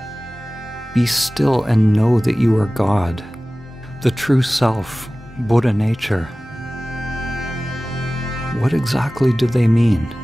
Be still and know that you are God, the true self, Buddha nature. What exactly do they mean?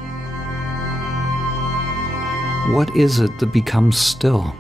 What is it that becomes still?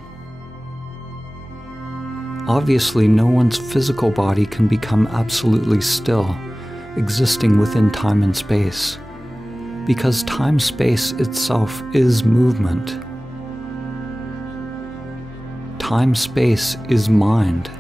Obviously, no one's physical body can become absolutely still, existing within time and space, because time space itself is movement. Time space is mind.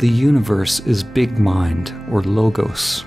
The universe is big mind, or logos.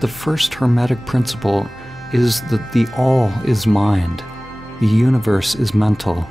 The first Hermetic principle is that the all is mind the universe is mental.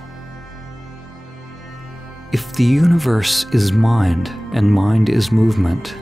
If the universe is mind and mind is movement,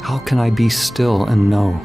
how can I be still and know?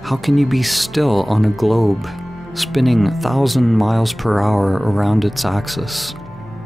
How can you be still on a globe spinning 1,000 miles per hour around its axis,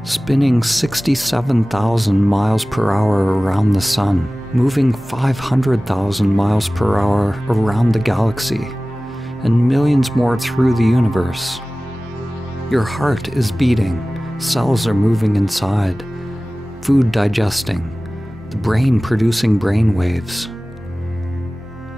spinning 67,000 miles per hour around the sun, moving 500,000 miles per hour around the galaxy, and millions more through the universe? Your heart is beating, cells are moving inside, food digesting, the brain producing brain waves.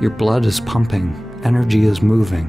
Your blood is pumping, energy is moving.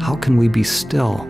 How can we be still?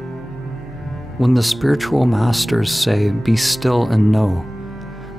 When the spiritual masters say, be still and know,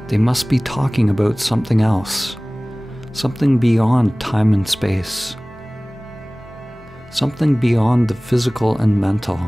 they must be talking about something else, something beyond time and space, something beyond the physical and mental.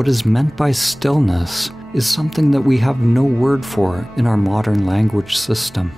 What is meant by stillness is something that we have no word for in our modern language system.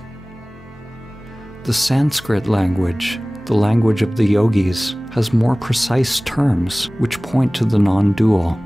The Sanskrit language, the language of the yogis, has more precise terms which point to the non dual.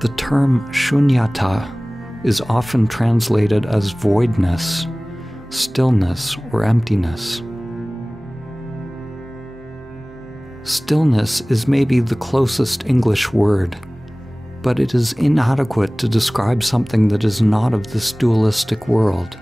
The term shunyata is often translated as voidness, stillness, or emptiness. Stillness is maybe the closest English word, but it is inadequate to describe something that is not of this dualistic world.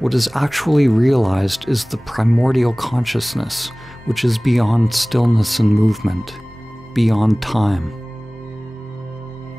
What is actually realized is the primordial consciousness, which is beyond stillness and movement, beyond time.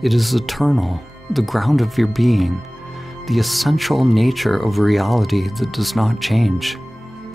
It is eternal, the ground of your being, the essential nature of reality that does not change.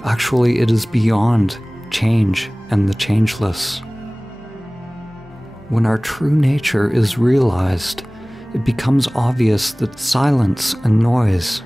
Actually, it is beyond change and the changeless. When our true nature is realized, it becomes obvious that silence and noise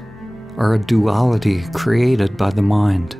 are a duality created by the mind.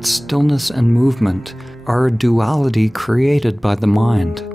Stillness and movement are a duality created by the mind.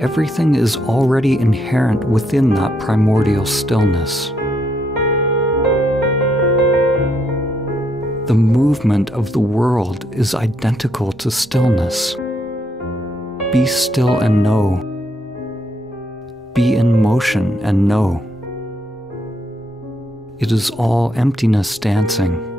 Everything is already inherent within that primordial stillness. The movement of the world is identical to stillness. Be still and know. Be in motion and know. It is all emptiness dancing.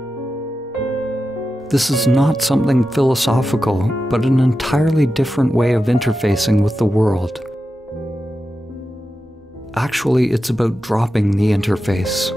This is not something philosophical, but an entirely different way of interfacing with the world. Actually, it's about dropping the interface,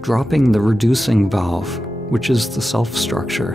dropping the reducing valve, which is the self structure,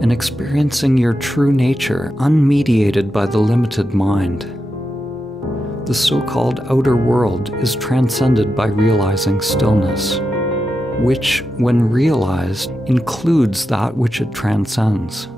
and experiencing your true nature unmediated by the limited mind. The so called outer world is transcended by realizing stillness, which, when realized, includes that which it transcends.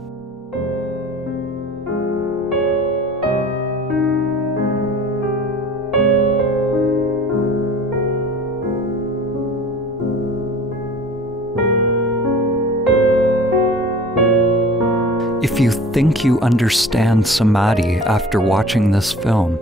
If you think you understand samadhi after watching this film,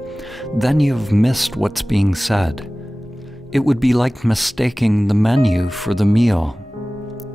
then you've missed what's being said. It would be like mistaking the menu for the meal.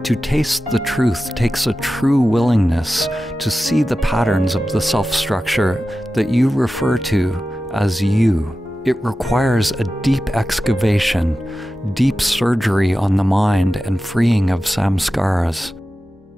To taste the truth takes a true willingness to see the patterns of the self structure that you refer to as you. It requires a deep excavation, deep surgery on the mind and freeing of samskaras,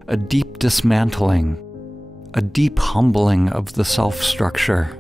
a deep dismantling a deep humbling of the self structure.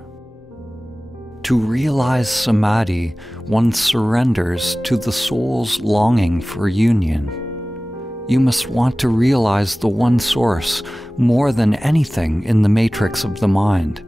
To realize samadhi, one surrenders to the soul's longing for union. You must want to realize the one source more than anything in the matrix of the mind,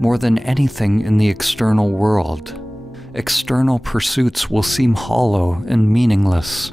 more than anything in the external world. External pursuits will seem hollow and meaningless.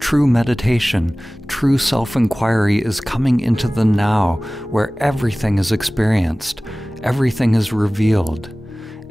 True meditation, true self inquiry is coming into the now where everything is experienced, everything is revealed,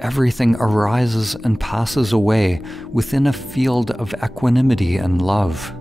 everything arises and passes away within a field of equanimity and love.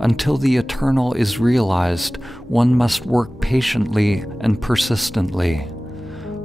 Until the eternal is realized, one must work patiently and persistently,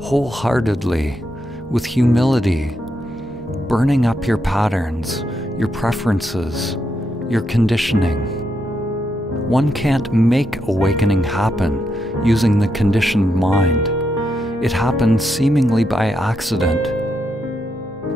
wholeheartedly, with humility, burning up your patterns, your preferences, your conditioning. One can't make awakening happen using the conditioned mind. It happens seemingly by accident.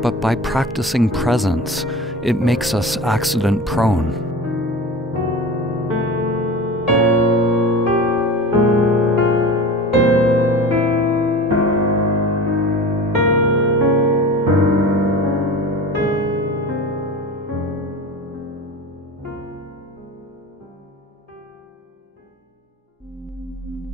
But by practicing presence, it makes us accident prone.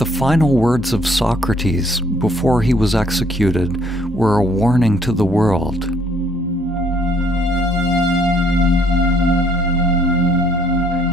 The final words of Socrates before he was executed were a warning to the world.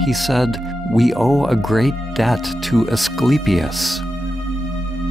He said, We owe a great debt to Asclepius.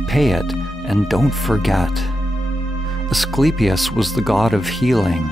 Pay it and don't forget. Asclepius was the god of healing,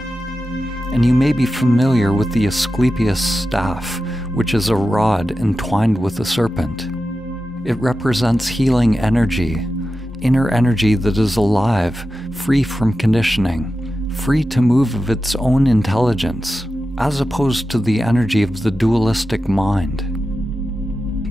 and you may be familiar with the Asclepius staff, which is a rod entwined with a serpent. It represents healing energy, inner energy that is alive, free from conditioning, free to move of its own intelligence, as opposed to the energy of the dualistic mind.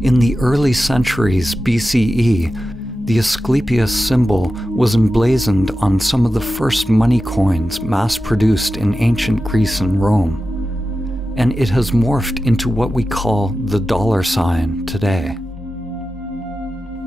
In the early centuries BCE, the Asclepius symbol was emblazoned on some of the first money coins mass produced in ancient Greece and Rome, and it has morphed into what we call the dollar sign today.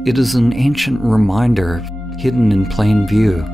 It is an ancient reminder hidden in plain view,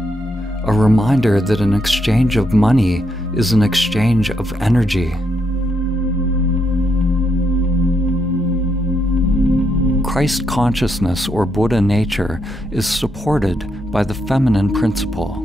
a reminder that an exchange of money is an exchange of energy. Christ consciousness or Buddha nature is supported by the feminine principle,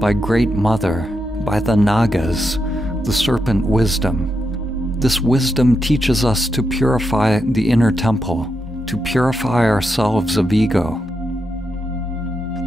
by Great Mother, by the Nagas, the serpent wisdom. This wisdom teaches us to purify the inner temple to purify ourselves of ego.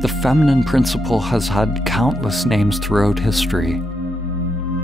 The feminine principle has had countless names throughout history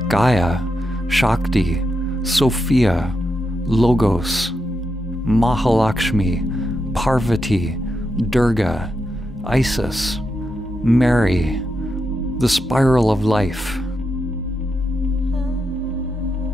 Gaia, Shakti, Sophia, Logos, Mahalakshmi, Parvati, Durga, Isis, Mary, the spiral of life.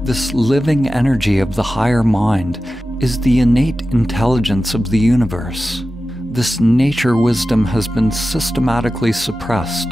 This living energy of the higher mind is the innate intelligence of the universe. This nature wisdom has been systematically suppressed,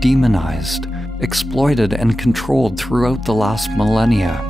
demonized, exploited, and controlled throughout the last millennia.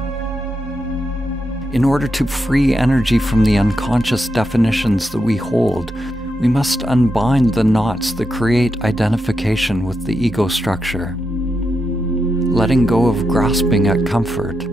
In order to free energy from the unconscious definitions that we hold, we must unbind the knots that create identification with the ego structure. Letting go of grasping at comfort,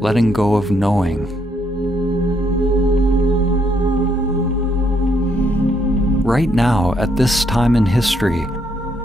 letting go of knowing. Right now, at this time in history,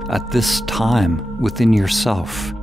at this time within yourself,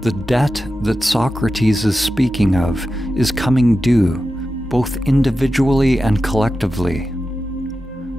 the debt that Socrates is speaking of is coming due, both individually and collectively.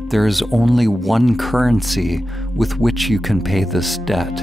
There is only one currency with which you can pay this debt.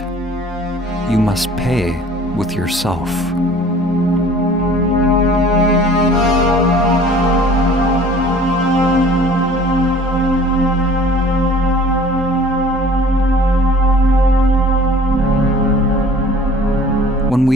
You must pay with yourself.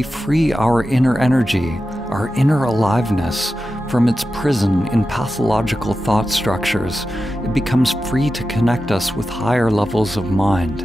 Free our inner energy, our inner aliveness, from its prison in pathological thought structures, it becomes free to connect us with higher levels of mind.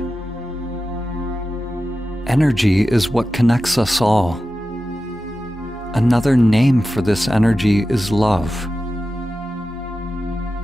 Energy is what connects us all. Another name for this energy is love.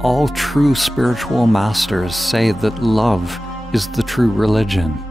All true spiritual masters say that love is the true religion.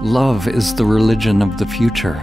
Love is the religion of the future.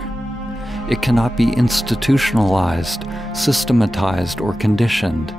It cannot be institutionalized, systematized, or conditioned.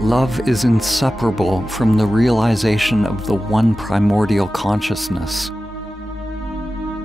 Love is inseparable from the realization of the one primordial consciousness.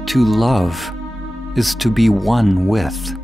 To love is to be one with.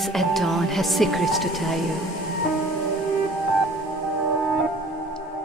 The at dawn has secrets to tell you.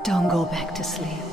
Don't go back to sleep.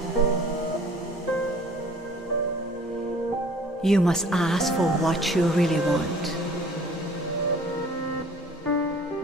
You must ask for what you really want.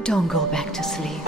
Don't go back to sleep.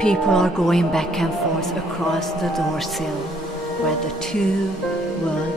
People are going back and forth across the door sill where the two worlds